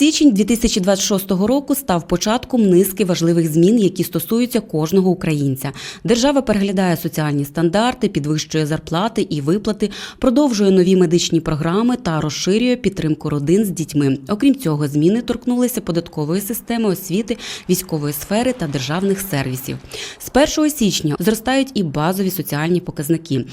Січень 2026 року став початком низки важливих змін, які стосуються кожного українця. Держава переглядає соціальні стандарти, підвищує зарплати і виплати, продовжує нові медичні програми та розширює підтримку родин з дітьми. Окрім цього, зміни торкнулися податкової системи, освіти, військової сфери та державних сервісів. З 1 січня зростають і базові соціальні показники.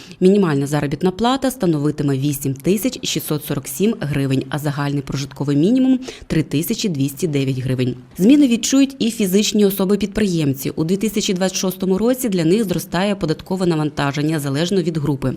Мінімальна заробітна плата становитиме 8 тисяч 647 гривень, а загальний прожитковий мінімум 3209 гривень. Зміни відчують і фізичні особи-підприємці. У 2026 році для них зростає податкове навантаження залежно від групи.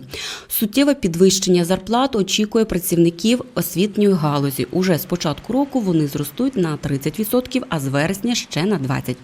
Суттєве підвищення зарплат очікує працівників освітньої галузі. Уже з початку року вони зростуть на 30%, а з вересня ще на 20%.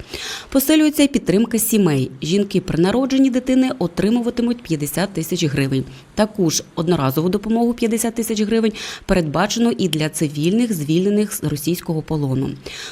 Посилюється й підтримка сімей. Жінки при народженні дитини отримуватимуть 50 тисяч гривень. Таку ж одноразову допомогу 50 тисяч гривень передбачено і для цивільних, звільнених з російського полону.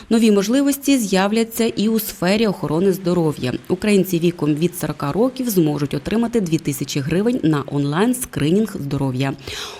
Нові можливості з'являться і у сфері охорони здоров'я. Українці віком від 40 років зможуть отримати 2 тисячі гривень на онлайн скринінг здоров'я.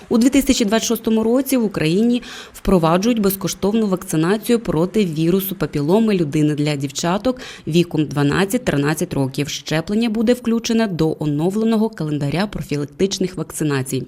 У 2026 році в Україні впроваджують безкоштовну вакцинацію проти вірусу папіломи людини для дівчаток віком 12-13 років. Щеплення буде включене до оновленого календаря профілактичних вакцинацій.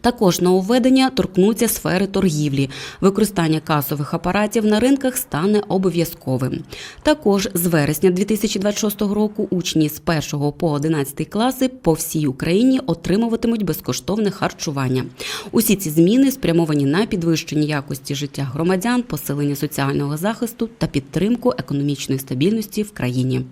Також нововведення торкнуться сфери торгівлі. Використання касових апаратів на ринках стане обов'язковим. Також з вересня 2026 року учні з 1 по 11 класи по всій Україні отримуватимуть безкоштовне харчування. Усі ці зміни спрямовані на підвищення якості життя громадян, посилення соціального захисту та підтримку економічної стабільності в країні.